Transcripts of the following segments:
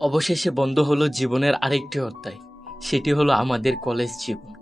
অবশেষে বন্ধ হলো জীবনের আরেকটি অধ্যায়। সেটি হলো আমাদের কলেজ জীবন।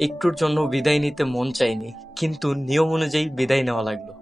একটুর জন্য বিদায় নিতে মন চায়নি কিন্তু নিয়ম অনুযায়ী বিদায় নেওয়া লাগল।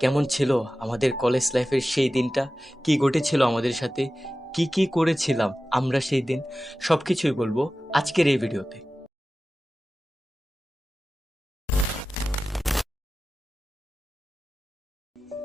কেমন ছিল আমাদের কলেজ লাইফের সেই দিনটা? কি ঘটেছিল আমাদের সাথে? কি কি করেছিলাম আমরা সেই দিন? সব কিছুই বলব আজকের এই ভিডিওতে।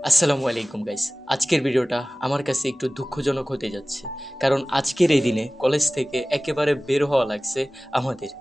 আসসালামু আলাইকুম গাইস আজকের ভিডিওটা আমার কাছে একটু দুঃখজনক হতে যাচ্ছে। কারণ আজকের এই দিনে কলেজ থেকে একেবারে বের হওয়া লাগছে আমাদের।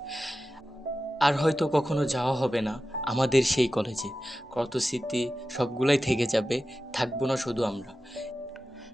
আর হয়তো কখনো যাওয়া হবে না আমাদের সেই কলেজে। কত স্মৃতি সবগুলাই থেকে যাবে, থাকব না শুধু আমরা।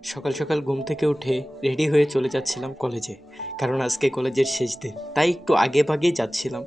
সকাল সকাল ঘুম থেকে উঠে রেডি হয়ে চলে যাচ্ছিলাম কলেজে। কারণ আজকে কলেজের শেষ দিন, তাই একটু আগে ভাগেই যাচ্ছিলাম।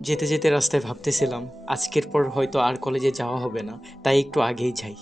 যেতে যেতে রাস্তায় ভাবতেছিলাম, আজকের পর হয়তো আর কলেজে যাওয়া হবে না, তাই একটু আগেই যাই।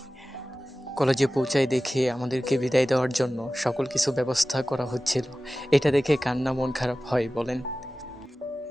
কলেজে পৌঁছায় দেখে আমাদেরকে বিদায় দেওয়ার জন্য সকল কিছু ব্যবস্থা করা হচ্ছিল। এটা দেখে কান্না মন খারাপ হয়, বলেন।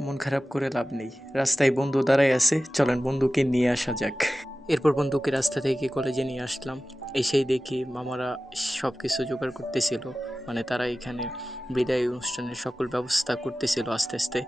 মন খারাপ করে লাভ নেই। রাস্তায় বন্ধু দাঁড়ায় আছে, চলেন বন্ধুকে নিয়ে আসা যাক। এরপর বন্ধুকে রাস্তা থেকে কলেজে নিয়ে আসলাম। এসেই দেখি মামারা সব কিছু জোগাড় করতেছিল। মানে তারা এখানে বিদায় অনুষ্ঠানের সকল ব্যবস্থা করতেছিল আস্তে আস্তে।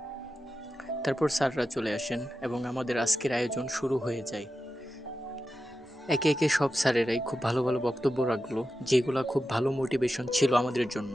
তারপর স্যাররা চলে আসেন এবং আমাদের আজকের আয়োজন শুরু হয়ে যায়। একে একে সব স্যারেরাই খুব ভালো ভালো বক্তব্য রাখল, যেগুলো খুব ভালো মোটিভেশন ছিল আমাদের জন্য।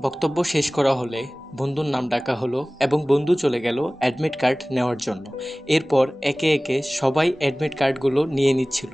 বক্তব্য শেষ করা হলে বন্ধুর নাম ডাকা হলো এবং বন্ধু চলে গেল অ্যাডমিট কার্ড নেওয়ার জন্য। এরপর একে একে সবাই অ্যাডমিট কার্ডগুলো নিয়ে নিচ্ছিল।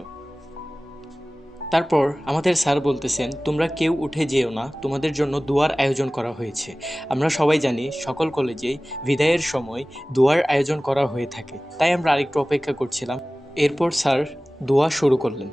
তারপর আমাদের স্যার বলতেছেন, তোমরা কেউ উঠে যেও না, তোমাদের জন্য দুয়ার আয়োজন করা হয়েছে। আমরা সবাই জানি সকল কলেজেই বিদায়ের সময় দুয়ার আয়োজন করা হয়ে থাকে। তাই আমরা আরেকটু অপেক্ষা করছিলাম। এরপর স্যার দোয়া শুরু করলেন।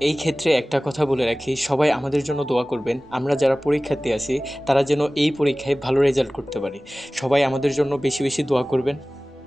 এই ক্ষেত্রে একটা কথা বলে রাখি, সবাই আমাদের জন্য দোয়া করবেন। আমরা যারা পরীক্ষার্থী আছি, তারা যেন এই পরীক্ষায় ভালো রেজাল্ট করতে পারি। সবাই আমাদের জন্য বেশি বেশি দোয়া করবেন।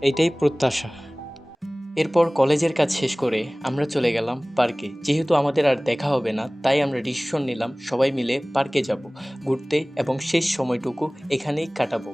এইটাই প্রত্যাশা। এরপর কলেজের কাজ শেষ করে আমরা চলে গেলাম পার্কে। যেহেতু আমাদের আর দেখা হবে না, তাই আমরা ডিসিশন নিলাম সবাই মিলে পার্কে যাব, ঘুরতে এবং শেষ সময়টুকু এখানেই কাটাবো।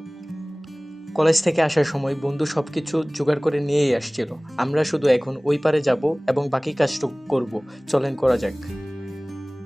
কলেজ থেকে আসার সময় বন্ধু সব কিছু জোগাড় করে নিয়েই আসছিল। আমরা শুধু এখন ওই পারে যাব এবং বাকি কাজটুকু করব। চলেন, করা যাক।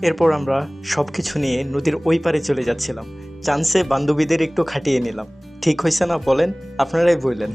এরপর আমরা সব কিছু নিয়ে নদীর ওই পারে চলে যাচ্ছিলাম। চান্সে বান্ধবীদের একটু খাটিয়ে নিলাম। ঠিক হয়েছে না, বলেন? আপনারাই বললেন।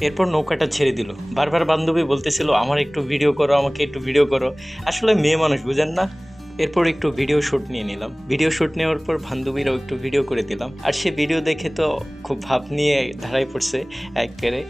এরপর নৌকাটা ছেড়ে দিল। বারবার বান্ধবী বলতেছিল, আমার একটু ভিডিও করো, আমাকে একটু ভিডিও করো। আসলে মেয়ে মানুষ, বুঝেন না? এরপর একটু ভিডিও শ্যুট নিয়ে নিলাম। ভিডিও শ্যুট নেওয়ার পর বান্ধবীরাও একটু ভিডিও করে দিলাম। আর সে ভিডিও দেখে তো খুব ভাব নিয়ে ধারায় পড়ছে একেবারে,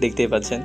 দেখতেই পাচ্ছেন।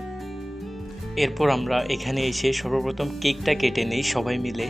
এরপর আমরা এখানে এসে সর্বপ্রথম কেকটা কেটে নেই সবাই মিলে।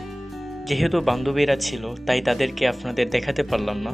যেহেতু বান্ধবীরা ছিল, তাই তাদেরকে আপনাদের দেখাতে পারলাম না।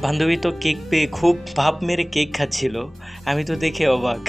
বান্ধবী তো কেক পেয়ে খুব ভাব মেরে কেক খাচ্ছিল। আমি তো দেখে অবাক।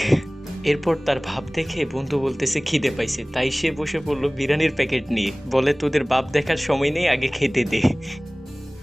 এরপর তার ভাব দেখে বন্ধু বলতেছে, খিদে পাইছে। তাই সে বসে পড়ল বিরিয়ানির প্যাকেট নিয়ে। বলে, তোদের বাপ দেখার সময় নেই, আগে খেতে দে।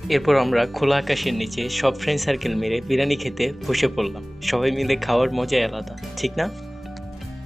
এরপর আমরা খোলা আকাশের নিচে সব ফ্রেন্ড সার্কেল মেরে বিরিয়ানি খেতে বসে পড়লাম। সবাই মিলে খাওয়ার মজাই আলাদা, ঠিক না?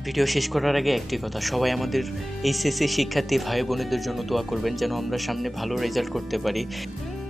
ভিডিও শেষ করার আগে একটি কথা, সবাই আমাদের এইচএসসি শিক্ষার্থী ভাই বোনেদের জন্য দোয়া করবেন যেন আমরা সামনে ভালো রেজাল্ট করতে পারি।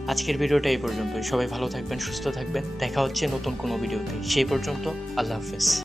আজকের ভিডিওটা এই পর্যন্তই। সবাই ভালো থাকবেন, সুস্থ থাকবেন। দেখা হচ্ছে নতুন কোনো ভিডিওতে। সেই পর্যন্ত আল্লাহ হাফেজ।